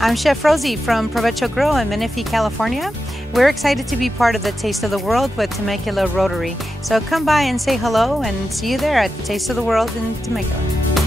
I'm Chef Rosie from Provecho Grill in Menifee, California. We're excited to be part of the Taste of the World with Temecula Rotary. So come by and say hello and see you there at the Taste of the World in Temecula.